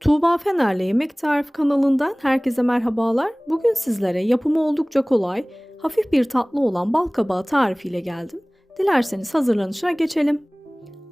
Tuğba Fener'le Yemek Tarifi kanalından herkese merhabalar. Bugün sizlere yapımı oldukça kolay, hafif bir tatlı olan bal kabağı tarifiyle geldim. Dilerseniz hazırlanışına geçelim.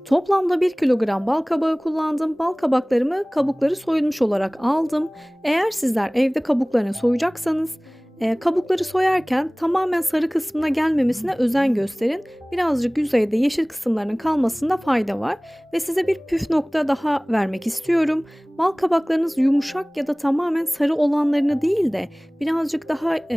Toplamda 1 kilogram bal kabağı kullandım. Bal kabaklarımı kabukları soyulmuş olarak aldım. Eğer sizler evde kabuklarını soyacaksanız e, kabukları soyarken tamamen sarı kısmına gelmemesine özen gösterin. Birazcık yüzeyde yeşil kısımlarının kalmasında fayda var. Ve size bir püf nokta daha vermek istiyorum. Bal kabaklarınız yumuşak ya da tamamen sarı olanlarını değil de birazcık daha e,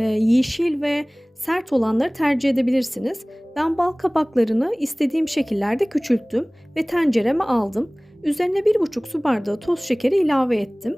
yeşil ve sert olanları tercih edebilirsiniz. Ben bal kabaklarını istediğim şekillerde küçülttüm ve tencereme aldım. Üzerine 1,5 su bardağı toz şekeri ilave ettim.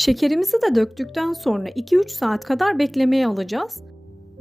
Şekerimizi de döktükten sonra 2-3 saat kadar beklemeye alacağız.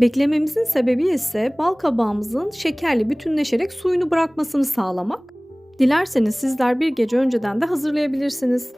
Beklememizin sebebi ise bal kabağımızın şekerli bütünleşerek suyunu bırakmasını sağlamak. Dilerseniz sizler bir gece önceden de hazırlayabilirsiniz.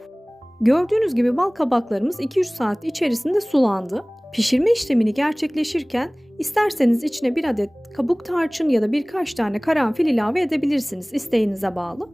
Gördüğünüz gibi bal kabaklarımız 2-3 saat içerisinde sulandı. Pişirme işlemini gerçekleşirken isterseniz içine bir adet kabuk tarçın ya da birkaç tane karanfil ilave edebilirsiniz isteğinize bağlı.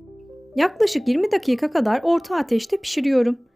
Yaklaşık 20 dakika kadar orta ateşte pişiriyorum.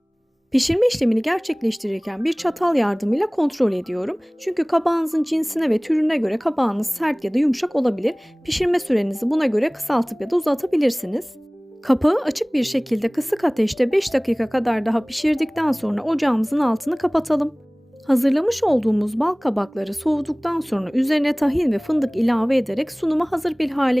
Pişirme işlemini gerçekleştirirken bir çatal yardımıyla kontrol ediyorum. Çünkü kabağınızın cinsine ve türüne göre kabağınız sert ya da yumuşak olabilir. Pişirme sürenizi buna göre kısaltıp ya da uzatabilirsiniz. Kapağı açık bir şekilde kısık ateşte 5 dakika kadar daha pişirdikten sonra ocağımızın altını kapatalım. Hazırlamış olduğumuz bal kabakları soğuduktan sonra üzerine tahin ve fındık ilave ederek sunuma hazır bir hale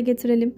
getirelim.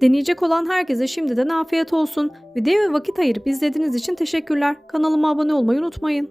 Deneyecek olan herkese şimdiden afiyet olsun. Videoya vakit ayırıp izlediğiniz için teşekkürler. Kanalıma abone olmayı unutmayın.